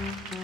Mm-hmm.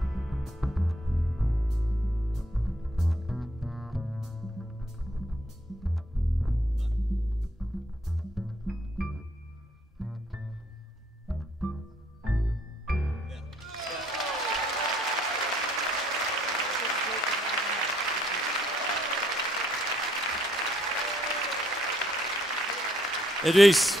Idris.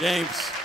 James.